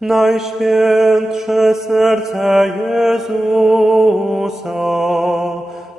Najświętsze serce Jezusa,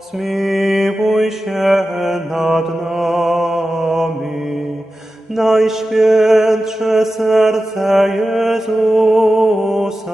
zmiłuj się nad nami. Najświętsze serce Jezusa,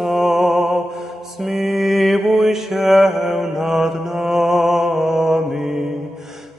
zmiłuj się nad nami.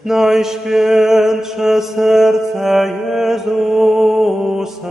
Najświętsze serce Jezusa,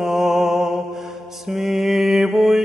zmiłuj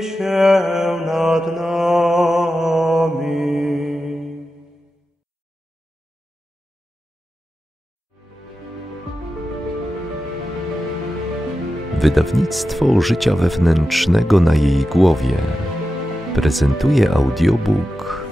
się nad nami. Wydawnictwo Życia Wewnętrznego na jej głowie prezentuje audiobook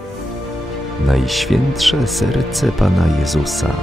Najświętsze Serce Pana Jezusa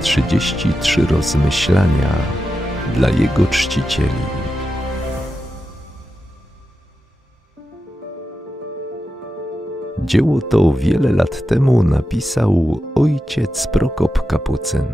33 rozmyślania dla Jego czcicieli. Dzieło to wiele lat temu napisał ojciec Prokop Kapucyn.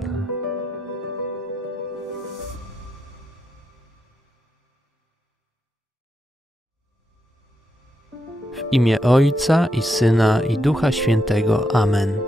W imię Ojca i Syna i Ducha Świętego. Amen.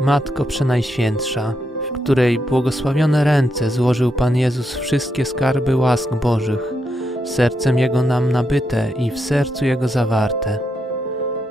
Matko Przenajświętsza, w której błogosławione ręce złożył Pan Jezus wszystkie skarby łask Bożych, sercem Jego nam nabyte i w sercu Jego zawarte.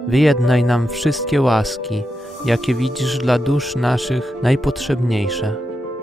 Wyjednaj nam wszystkie łaski, jakie widzisz dla dusz naszych najpotrzebniejsze,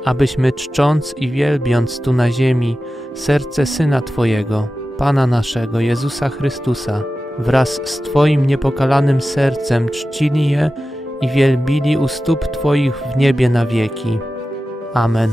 abyśmy czcząc i wielbiąc tu na ziemi serce Syna Twojego, Pana naszego, Jezusa Chrystusa, wraz z Twoim niepokalanym sercem czcili je i wielbili u stóp Twoich w niebie na wieki. Amen.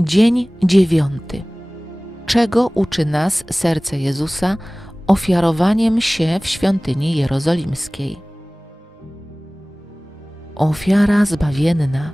Dzień dziewiąty. Czego uczy nas serce Jezusa ofiarowaniem się w świątyni jerozolimskiej? Ofiara zbawienna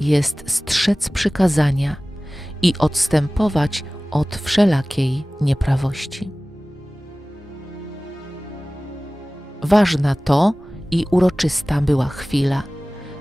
jest strzec przykazania i odstępować od wszelakiej nieprawości. Ważna to i uroczysta była chwila,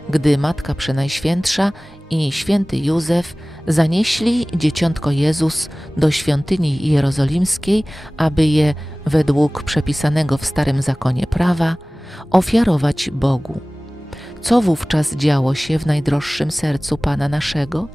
gdy Matka Przenajświętsza i święty Józef zanieśli dzieciątko Jezus do świątyni jerozolimskiej, aby je według przepisanego w Starym Zakonie prawa ofiarować Bogu. Co wówczas działo się w najdroższym sercu Pana naszego?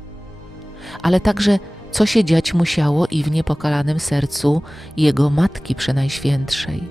Ale także co się dziać musiało i w niepokalanym sercu Jego Matki Przenajświętszej.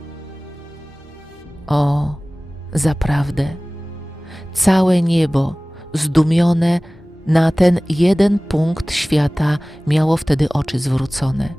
O, zaprawdę, całe niebo zdumione na ten jeden punkt świata miało wtedy oczy zwrócone,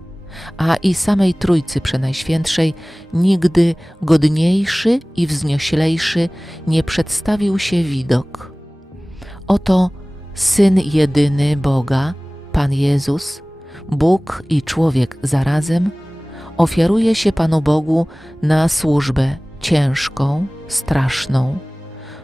a i samej Trójcy Przenajświętszej nigdy godniejszy i wznioślejszy nie przedstawił się widok. Oto Syn jedyny Boga, Pan Jezus, Bóg i człowiek zarazem, ofiaruje się Panu Bogu na służbę ciężką, straszną,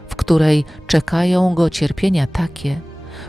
w której czekają go cierpienia takie,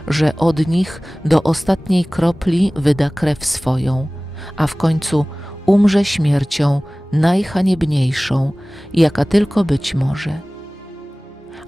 że od nich do ostatniej kropli wyda krew swoją, a w końcu umrze śmiercią najhaniebniejszą, jaka tylko być może.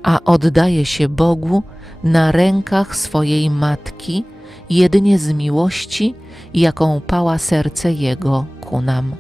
A oddaje się Bogu na rękach swojej matki, jedynie z miłości, jaką pała serce Jego ku nam.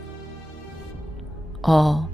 O,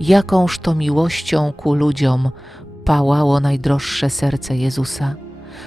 jakąż to miłością ku ludziom pałało najdroższe serce Jezusa,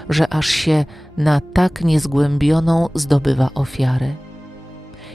że aż się na tak niezgłębioną zdobywa ofiarę.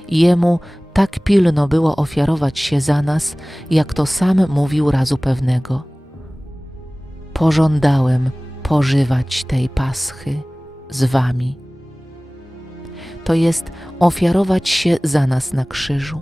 Jemu tak pilno było ofiarować się za nas, jak to sam mówił razu pewnego. Pożądałem pożywać tej paschy z wami. To jest ofiarować się za nas na krzyżu.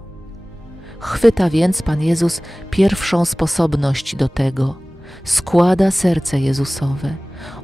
Chwyta więc Pan Jezus pierwszą sposobność do tego, składa serce Jezusowe,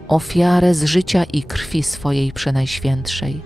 ofiarę z życia i krwi swojej przenajświętszej.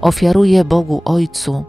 Ofiaruje Bogu Ojcu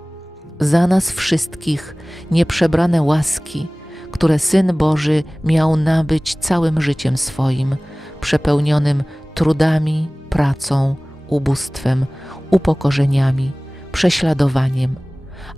za nas wszystkich nieprzebrane łaski, które Syn Boży miał nabyć całym życiem swoim, przepełnionym trudami, pracą, ubóstwem, upokorzeniami, prześladowaniem,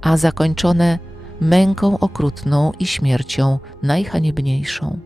a zakończone męką okrutną i śmiercią najhaniebniejszą.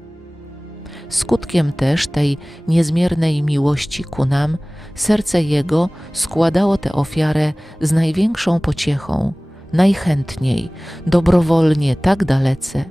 Skutkiem też tej niezmiernej miłości ku nam, serce Jego składało tę ofiarę z największą pociechą, najchętniej, dobrowolnie, tak dalece,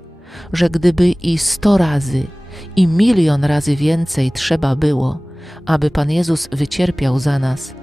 że gdyby i sto razy, i milion razy więcej trzeba było, aby Pan Jezus wycierpiał za nas,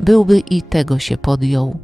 byłby i tego się podjął,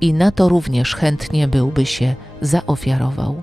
i na to również chętnie byłby się zaofiarował.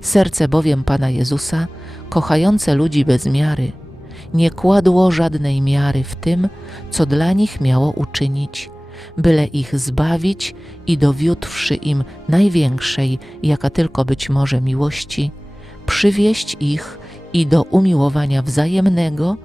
Serce bowiem Pana Jezusa, kochające ludzi bez miary, nie kładło żadnej miary w tym, co dla nich miało uczynić, byle ich zbawić i dowiódłszy im największej, jaka tylko być może miłości, przywieść ich i do umiłowania wzajemnego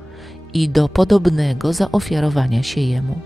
i do podobnego zaofiarowania się Jemu.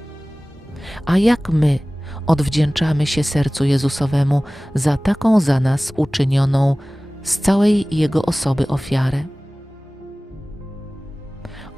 A jak my odwdzięczamy się sercu Jezusowemu za taką za nas uczynioną z całej Jego osoby ofiarę?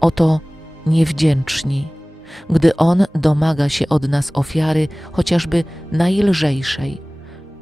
Oto niewdzięczni, gdy On domaga się od nas ofiary, chociażby najlżejszej,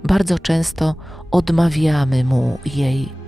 bardzo często odmawiamy Mu jej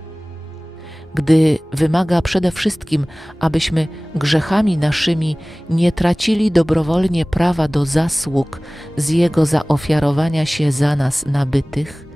gdy wymaga przede wszystkim, abyśmy grzechami naszymi nie tracili dobrowolnie prawa do zasług z Jego zaofiarowania się za nas nabytych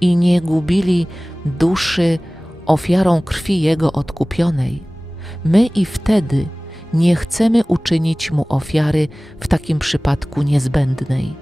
i nie gubili duszy ofiarą krwi Jego odkupionej, my i wtedy nie chcemy uczynić Mu ofiary w takim przypadku niezbędnej.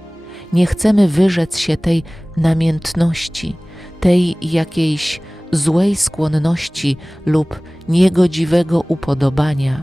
Nie chcemy wyrzec się tej namiętności, tej jakiejś złej skłonności lub niegodziwego upodobania,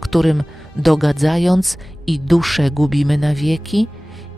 którym dogadzając i duszę gubimy na wieki,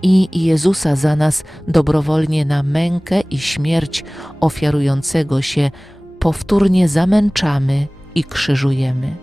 i Jezusa za nas dobrowolnie na mękę i śmierć ofiarującego się powtórnie zamęczamy i krzyżujemy.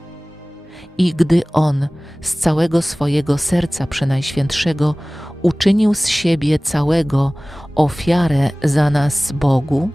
I gdy On z całego swojego serca przenajświętszego uczynił z siebie całego ofiarę za nas Bogu,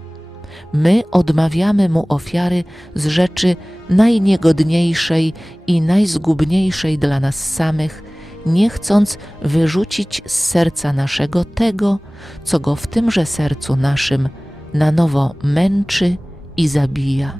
my odmawiamy mu ofiary z rzeczy najniegodniejszej i najzgubniejszej dla nas samych, nie chcąc wyrzucić z serca naszego tego, co go w tymże sercu naszym na nowo męczy i zabija.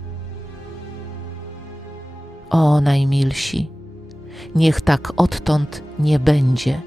O najmilsi, niech tak odtąd nie będzie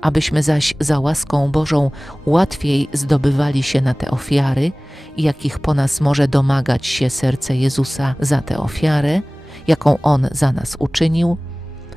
abyśmy zaś za łaską Bożą łatwiej zdobywali się na te ofiary, jakich po nas może domagać się serce Jezusa za tę ofiarę, jaką On za nas uczynił,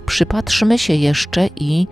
przypatrzmy się jeszcze i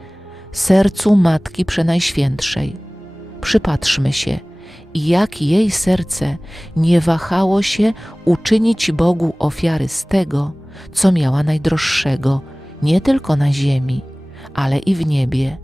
sercu Matki Przenajświętszej. Przypatrzmy się, jak jej serce nie wahało się uczynić Bogu ofiary z tego, co miała najdroższego, nie tylko na ziemi, ale i w niebie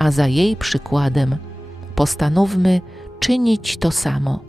a za jej przykładem postanówmy czynić to samo.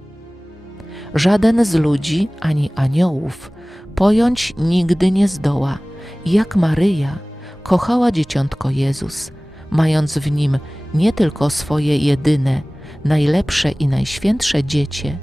Żaden z ludzi ani aniołów pojąć nigdy nie zdoła, jak Maryja kochała dzieciątko Jezus, mając w nim nie tylko swoje jedyne, najlepsze i najświętsze dziecię,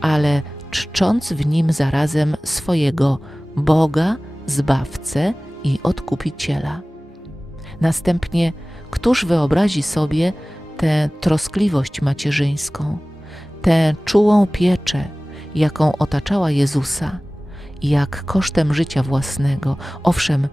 ale czcząc w nim zarazem swojego Boga, Zbawcę i Odkupiciela. Następnie Któż wyobrazi sobie tę troskliwość macierzyńską, tę czułą pieczę, jaką otaczała Jezusa, jak kosztem życia własnego, owszem,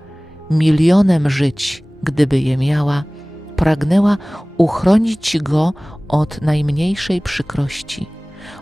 milionem żyć, gdyby je miała, pragnęła uchronić go od najmniejszej przykrości,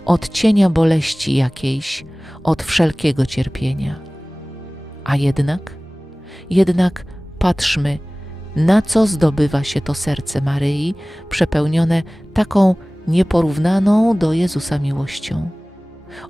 od cienia boleści jakiejś, od wszelkiego cierpienia. A jednak, jednak patrzmy, na co zdobywa się to serce Maryi, przepełnione taką nieporównaną do Jezusa miłością.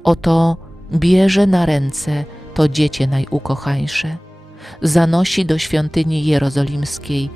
Oto bierze na ręce to dziecię najukochańsze, zanosi do świątyni jerozolimskiej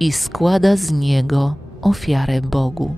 i składa z niego ofiarę Bogu.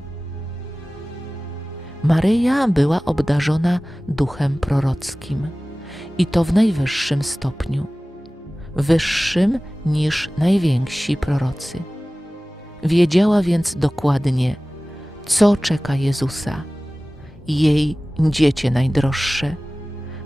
Maryja była obdarzona duchem prorockim i to w najwyższym stopniu wyższym niż najwięksi prorocy. Wiedziała więc dokładnie, co czeka Jezusa, jej dziecię najdroższe,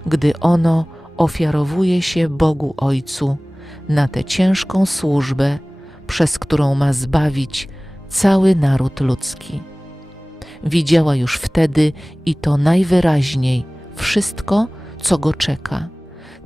gdy ono ofiarowuje się Bogu Ojcu na tę ciężką służbę, przez którą ma zbawić cały naród ludzki. Widziała już wtedy i to najwyraźniej wszystko, co go czeka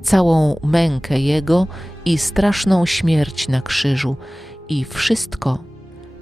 całą mękę Jego i straszną śmierć na krzyżu i wszystko,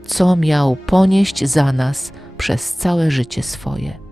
co miał ponieść za nas przez całe życie swoje.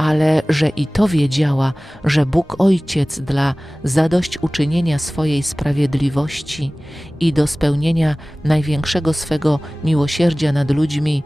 Ale że i to wiedziała, że Bóg Ojciec dla zadośćuczynienia swojej sprawiedliwości i do spełnienia największego swego miłosierdzia nad ludźmi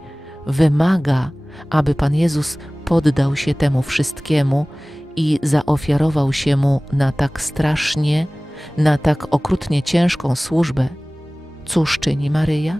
wymaga, aby Pan Jezus poddał się temu wszystkiemu i zaofiarował się mu na tak strasznie, na tak okrutnie ciężką służbę, cóż czyni Maryja?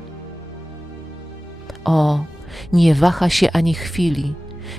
O, nie waha się ani chwili,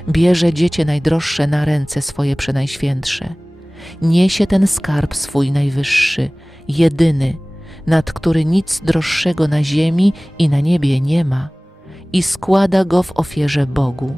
bierze dziecię najdroższe na ręce swoje przenajświętsze, niesie ten skarb swój najwyższy, jedyny, nad który nic droższego na ziemi i na niebie nie ma, i składa go w ofierze Bogu.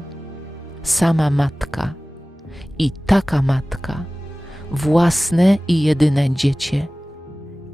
Sama matka i taka matka, własne i jedyne dziecię,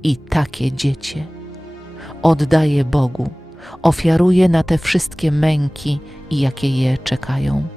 i takie dziecię oddaje Bogu, ofiaruje na te wszystkie męki, jakie je czekają.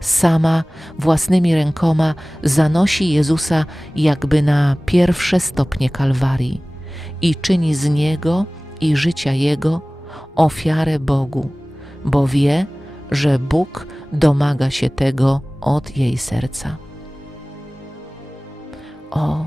Sama własnymi rękoma zanosi Jezusa jakby na pierwsze stopnie Kalwarii i czyni z Niego i życia Jego ofiarę Bogu, bo wie, że Bóg domaga się tego od jej serca. O,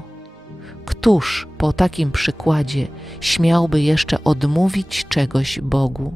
któż po takim przykładzie śmiałby jeszcze odmówić czegoś Bogu?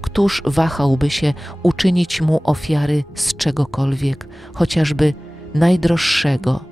Któż wahałby się uczynić mu ofiary z czegokolwiek, chociażby najdroższego,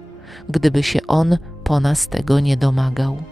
gdyby się on po nas tego nie domagał?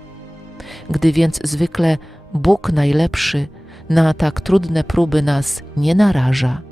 Gdy więc zwykle Bóg najlepszy na tak trudne próby nas nie naraża,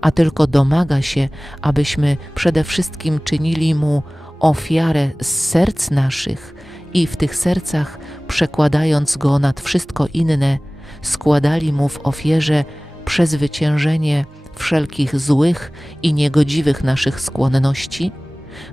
a tylko domaga się, abyśmy przede wszystkim czynili mu ofiarę z serc naszych i w tych sercach, przekładając go nad wszystko inne, składali mu w ofierze przezwyciężenie wszelkich złych i niegodziwych naszych skłonności,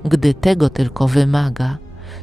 gdy tego tylko wymaga,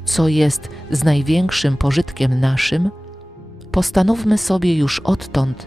co jest z największym pożytkiem naszym, postanówmy sobie już odtąd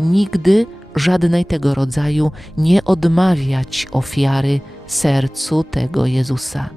nigdy żadnej tego rodzaju nie odmawiać ofiary sercu tego Jezusa,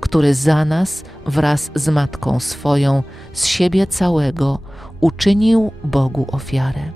który za nas wraz z Matką swoją, z siebie całego, uczynił Bogu ofiarę.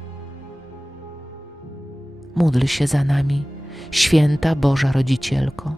Módl się za nami, święta Boża Rodzicielko,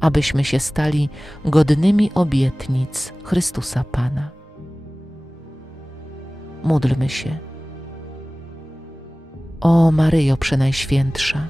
abyśmy się stali godnymi obietnic Chrystusa Pana. Módlmy się. O Maryjo Przenajświętsza,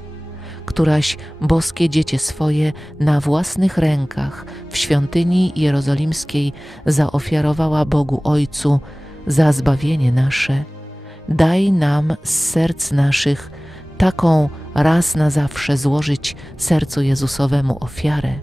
któraś boskie dziecię swoje na własnych rękach w świątyni jerozolimskiej zaofiarowała Bogu Ojcu za zbawienie nasze, daj nam z serc naszych taką raz na zawsze złożyć sercu Jezusowemu ofiarę,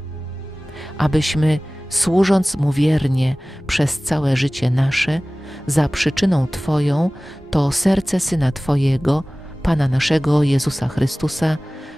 abyśmy, służąc Mu wiernie przez całe życie nasze, za przyczyną Twoją, to serce Syna Twojego, Pana naszego Jezusa Chrystusa,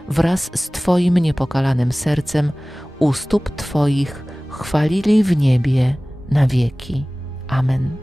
wraz z Twoim niepokalanym sercem u stóp Twoich chwalili w niebie na wieki. Amen.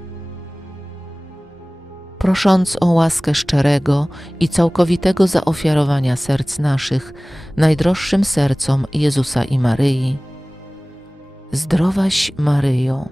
Prosząc o łaskę szczerego i całkowitego zaofiarowania serc naszych najdroższym sercom Jezusa i Maryi, zdrowaś Maryjo.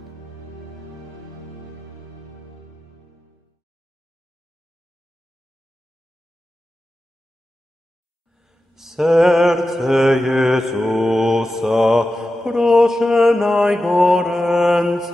Serce Jezusa proszę najgoręcej,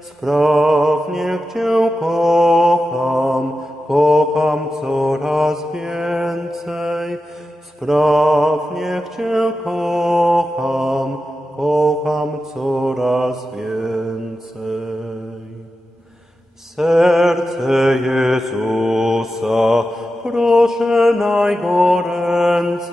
sprawnie Cię kocham, kocham coraz więcej. Sprawnie Cię kocham, kocham coraz więcej. Serce Jezusa proszę najgoręcej,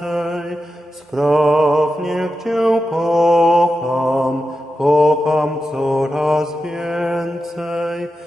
sprawnie Cię kocham, kocham coraz więcej.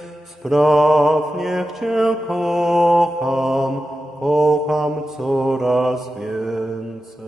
Sprawnie Cię kocham, kocham coraz więcej.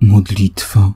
Modlitwa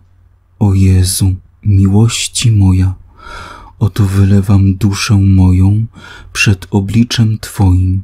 o Jezu, miłości moja, oto wylewam duszę moją przed obliczem Twoim,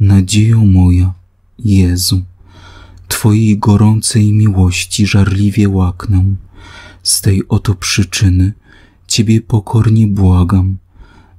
nadzieją moja, Jezu. Twojej gorącej miłości żarliwie łaknę, Z tej oto przyczyny Ciebie pokornie błagam,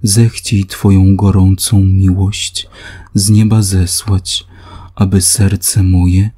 zechciej Twoją gorącą miłość z nieba zesłać, aby serce moje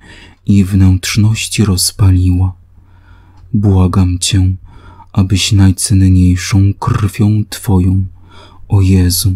i wnętrzności rozpaliła. Błagam Cię, abyś najcenniejszą krwią Twoją, o Jezu,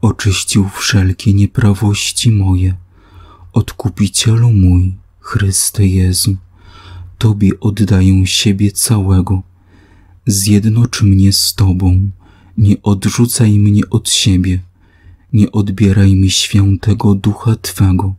oczyścił wszelkie nieprawości moje. Odkupicielu mój, Chryste Jezu, Tobie oddaję siebie całego. Zjednocz mnie z Tobą, nie odrzucaj mnie od siebie, nie odbieraj mi świętego ducha Twego.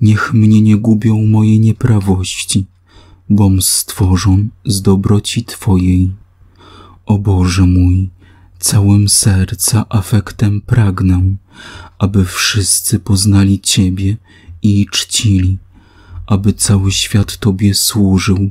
Niech mnie nie gubią moje nieprawości, bom stworzon z dobroci Twojej. O Boże mój, całym serca afektem pragnę, aby wszyscy poznali Ciebie i czcili, aby cały świat Tobie służył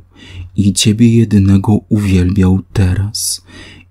i Ciebie jedynego uwielbiał teraz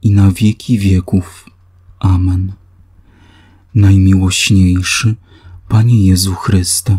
i na wieki wieków. Amen. Najmiłośniejszy, Panie Jezu Chryste,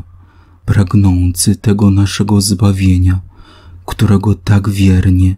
pragnący tego naszego zbawienia, którego tak wiernie,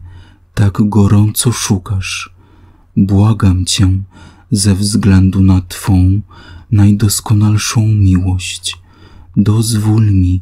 tak gorąco szukasz, błagam Cię ze względu na Twą najdoskonalszą miłość. Dozwól mi,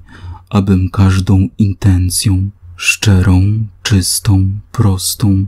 abym każdą intencją, szczerą, czystą, prostą,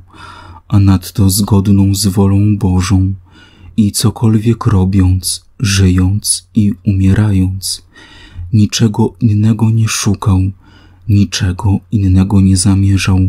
a nadto zgodną z wolą Bożą i cokolwiek robiąc, żyjąc i umierając, niczego innego nie szukał, niczego innego nie zamierzał,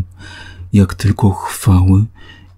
jak tylko chwały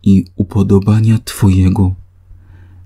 i upodobania Twojego.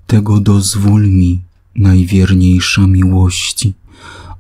Tego dozwól mi, najwierniejsza miłości,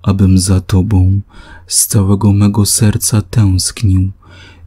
abym za Tobą z całego mego serca tęsknił,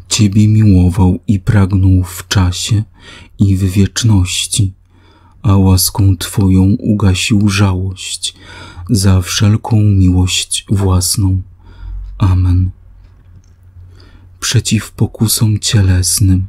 Ciebie miłował i pragnął w czasie i w wieczności, a łaską Twoją ugasił żałość za wszelką miłość własną. Amen. Przeciw pokusom cielesnym.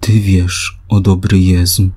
Ty wiesz, o dobry Jezu,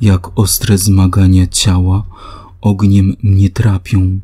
jak ostre zmagania ciała ogniem mnie trapią,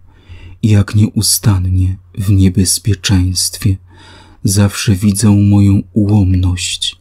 jak nieustannie w niebezpieczeństwie zawsze widzę moją ułomność.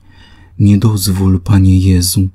Nie dozwól, Panie Jezu,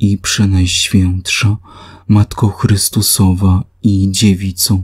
i przenajświętsza Matko Chrystusowa i Dziewico,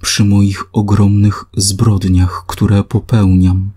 przy moich ogromnych zbrodniach, które popełniam,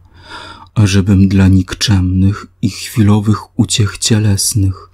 ażebym dla nikczemnych i chwilowych uciech cielesnych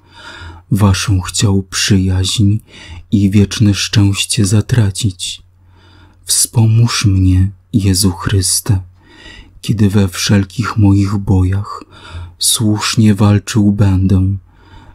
Waszą chciał przyjaźń i wieczne szczęście zatracić. Wspomóż mnie, Jezu Chryste, kiedy we wszelkich moich bojach słusznie walczył będę,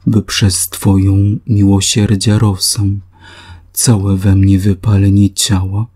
by przez Twoją miłosierdzia rosę. Całe we mnie wypalenie ciała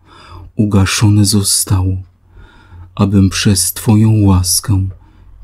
ugaszone zostało, abym przez Twoją łaskę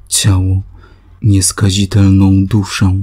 ciało, nieskazitelną duszę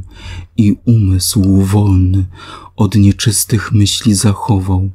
i umysł wolny od nieczystych myśli zachował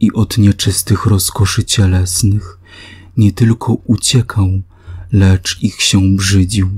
i od nieczystych rozkoszy cielesnych nie tylko uciekał, lecz ich się brzydził.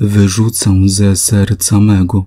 Wyrzucę ze serca mego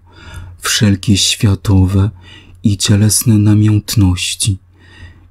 wszelkie światowe i cielesne namiętności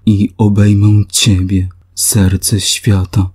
i obejmę Ciebie, serce świata,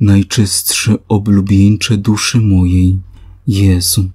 najczystsze oblubieńcze duszy mojej, Jezu.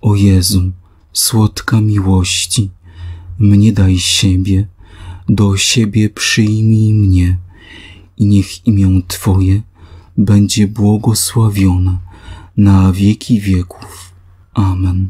O Jezu, słodka miłości, mnie daj siebie, do siebie przyjmij mnie i niech imię Twoje będzie błogosławione na wieki wieków. Amen.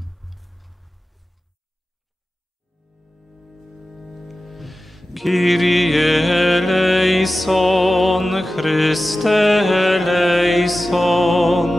Kyrie eleison, Chryste eleison,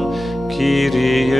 Kyrie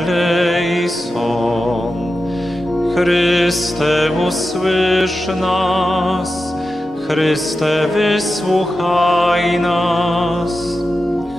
eleison. Chryste, usłysz nas, Chryste, wysłuchaj nas,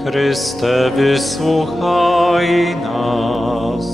Chryste, wysłuchaj nas.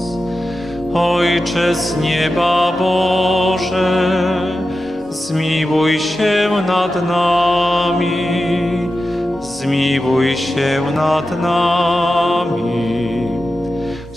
Ojcze z nieba Boże, zmiłuj się nad nami, zmiłuj się nad nami.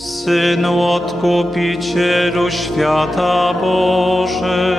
Synu Odkupicielu świata Boże,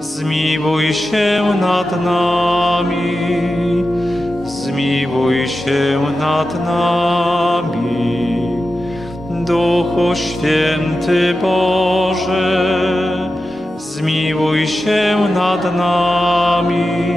zmiłuj się nad nami, zmiłuj się nad nami. Duchu Święty Boże, zmiłuj się nad nami,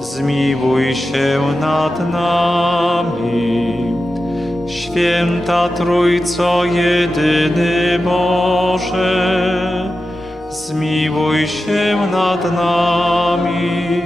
zmiłuj się nad nami. Święta Trójco jedyny Boże, zmiłuj się nad nami,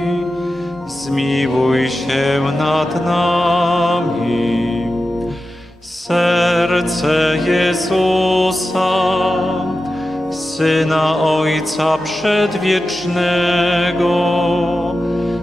zmiłuj się nad nami. Serce Jezusa, Syna Ojca Przedwiecznego,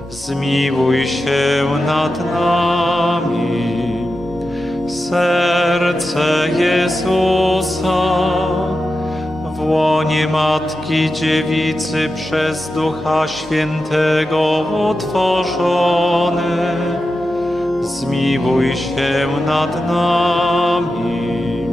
zmiłuj się nad nami. Serce Jezusa, w łonie Matki Dziewicy przez Ducha Świętego utworzone, zmiłuj się nad nami.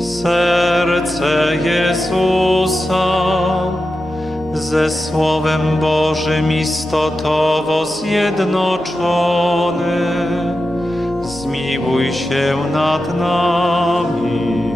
Serce Jezusa, ze Słowem Bożym istotowo zjednoczone, zmiłuj się nad nami.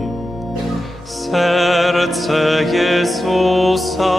Serce Jezusa,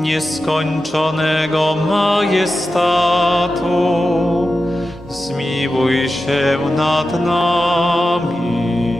nieskończonego majestatu, zmiłuj się nad nami.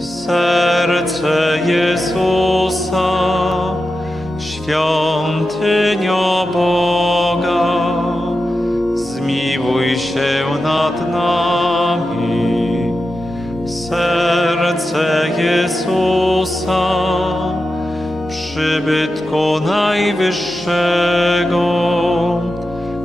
Serce Jezusa, świątynio Boga, się nad nami. Serce Jezusa, przybytku najwyższego,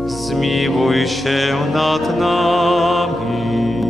zmiłuj się nad nami.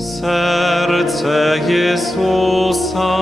Serce Jezusa,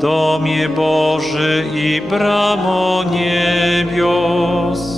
domie Boży i bramo niebios,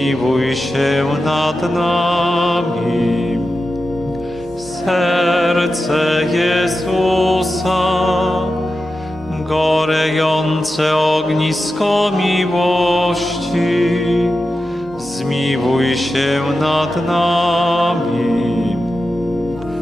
zmiłuj się nad nami. Serce Jezusa, gorejące ognisko miłości, zmiłuj się nad nami.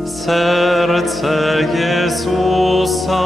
Serce Jezusa,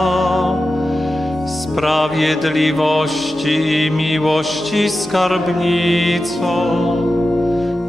sprawiedliwości i miłości skarbnico,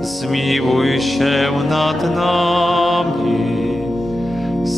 zmiłuj się nad nami.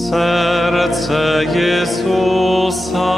Serce Jezusa,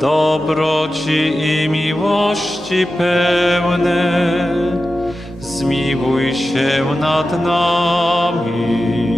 dobroci i miłości pełne, zmiłuj się nad nami.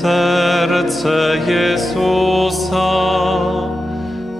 Serce Jezusa,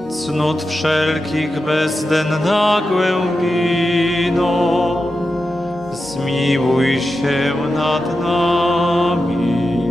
cnót wszelkich bezdenna głębino, zmiłuj się nad nami.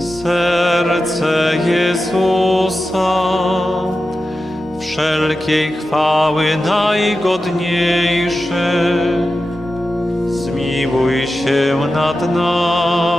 Serce Jezusa, wszelkiej chwały najgodniejsze, zmiłuj się nad nami.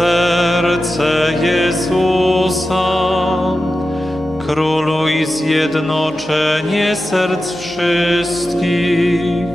Serce Jezusa, króluj zjednoczenie serc wszystkich,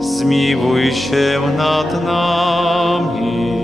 zmiłuj się nad nami.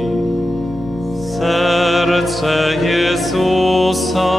Serce Jezusa,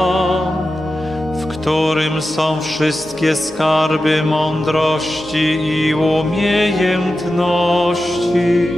w którym są wszystkie skarby mądrości i umiejętności,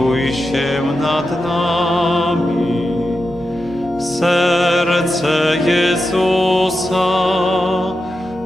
zmiłuj się nad nami. Serce Jezusa,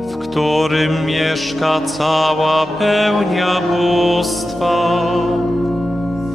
w którym mieszka cała pełnia bóstwa,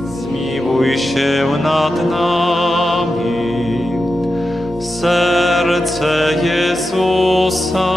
zmiłuj się nad nami. Serce Jezusa,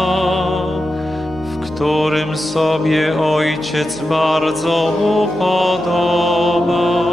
w którym sobie Ojciec bardzo upodoba,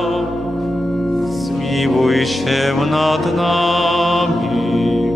zmiłuj się nad nami.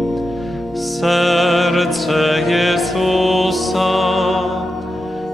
Serce Jezusa,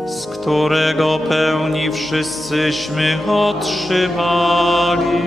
z którego pełni wszyscyśmy otrzymali,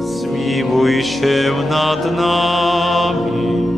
zmiłuj się nad nami.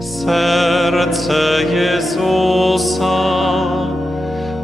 Serce Jezusa,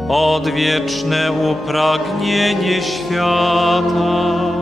odwieczne upragnienie świata.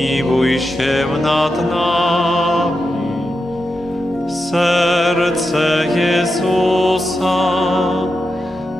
Zmiłuj się nad nami. Serce Jezusa,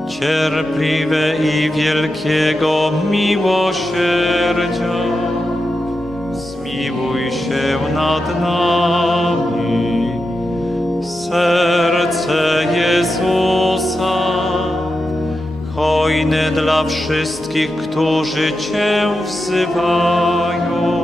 cierpliwe i wielkiego miłosierdzia, zmiłuj się nad nami. Serce Jezusa, hojne dla wszystkich, którzy Cię wzywają.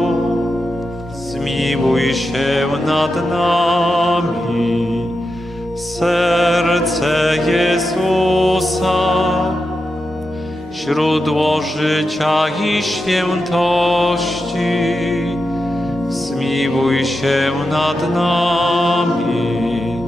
Zmiłuj się nad nami. Serce Jezusa, źródło życia i świętości, zmiłuj się nad nami.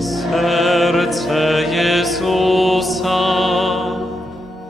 Serce Jezusa,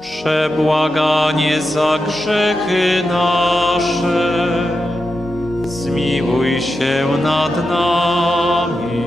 przebłaganie za grzechy nasze, zmiłuj się nad nami.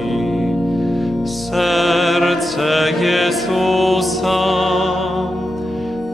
Serce Jezusa,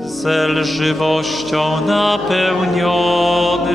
zelżywością napełnione,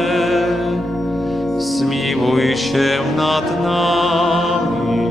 zmiłuj się nad nami.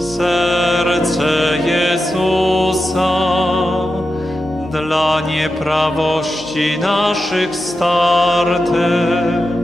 Serce Jezusa, dla nieprawości naszych starte,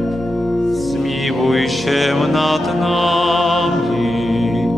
zmiłuj się nad nami.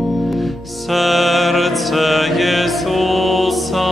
Serce Jezusa,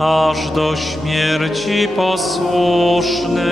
aż do śmierci posłuszne,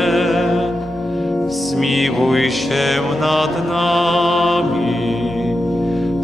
zmiłuj się nad nami.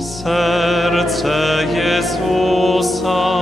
Serce Jezusa,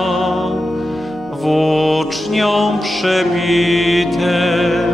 włócznią przebite,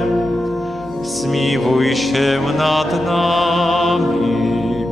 zmiłuj się nad nami.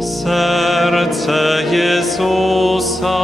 Serce Jezusa,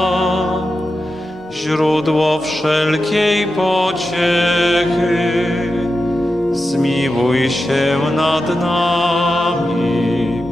źródło wszelkiej pociechy, zmiłuj się nad nami.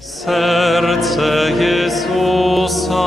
Serce Jezusa,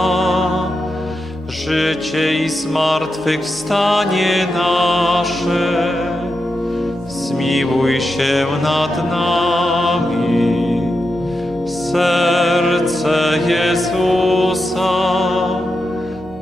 życie i zmartwychwstanie nasze, zmiłuj się nad nami. Serce Jezusa,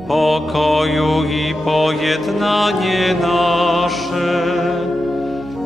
pokoju i pojednanie nasze,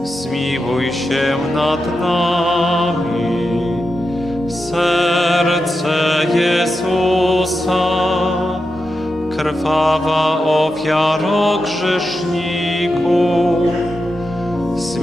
zmiłuj się nad nami. Serce Jezusa, krwawa ofiaro grzeszników,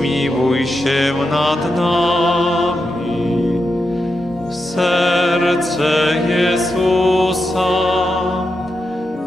zmiłuj się nad nami. Serce Jezusa,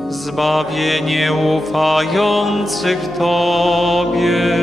zbawienie ufających Tobie,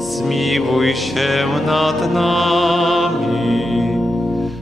zmiłuj się nad nami.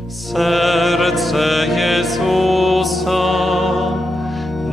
Serce Jezusa,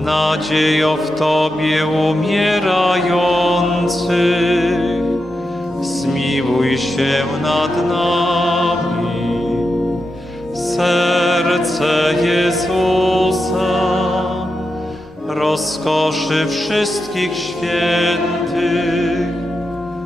nadziejo w Tobie umierających, zmiłuj się nad nami. Serce Jezusa, rozkoszy wszystkich świętych,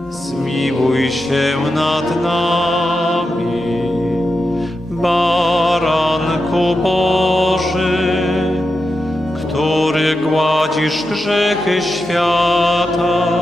zmiłuj się nad nami. Baranku Boży, który gładzisz grzechy świata,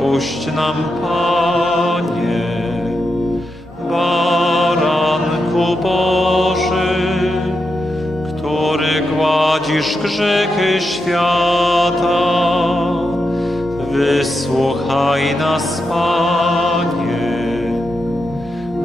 przepuść nam, Panie. Baranku Boży, który gładzisz grzechy świata, wysłuchaj nas, Panie.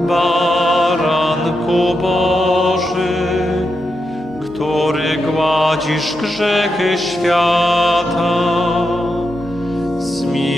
Baranku Boży, który gładzisz grzechy świata,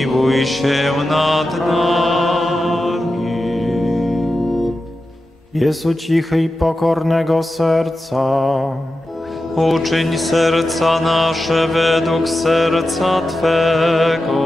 zmiłuj się nad nami. Jezu cichy i pokornego serca, Uczyń serca nasze według serca Twego.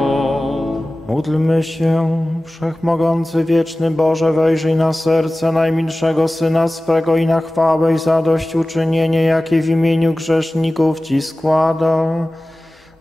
Módlmy się, Wszechmogący Wieczny Boże, wejrzyj na serce najmilszego Syna swego i na chwałę i zadośćuczynienie, jakie w imieniu grzeszników Ci składa.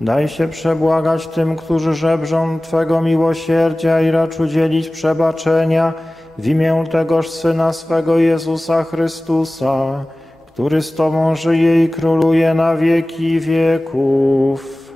Daj się przebłagać tym, którzy żebrzą Twego miłosierdzia i racz udzielić przebaczenia w imię tegoż Syna swego Jezusa Chrystusa, który z Tobą żyje i króluje na wieki wieków.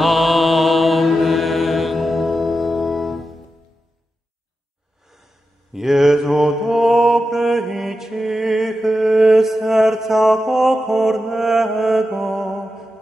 Amen. Jezu dobry i cichy, serca pokornego,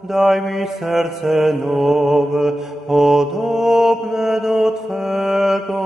daj mi serce nowe, podobne do Twego.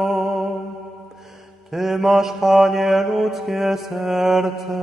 Ty masz, Panie, ludzkie serce,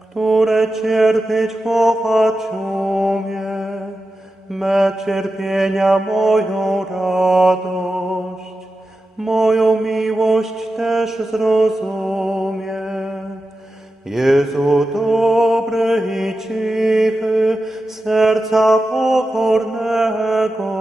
które cierpieć kochać umie, me cierpienia moją radość moją miłość też zrozumie. Jezu dobry i cichy, serca pokornego,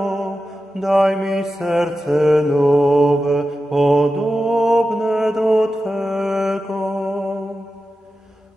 daj mi serce nowe, podobne do Twego.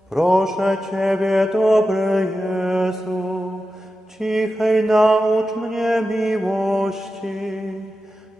Proszę Ciebie, dobry Jezu, cichej naucz mnie miłości,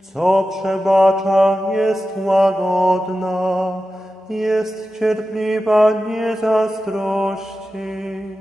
co przebacza, jest łagodna, jest cierpliwa, nie zazdrości.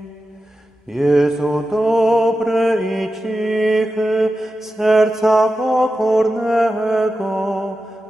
Jezu dobry i cichy, serca pokornego,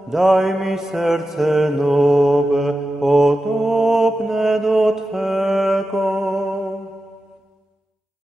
daj mi serce nowe, podobne do Twego.